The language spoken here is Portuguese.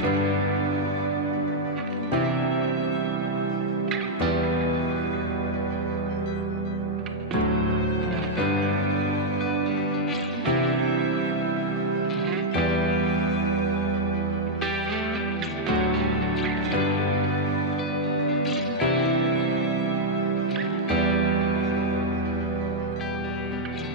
Música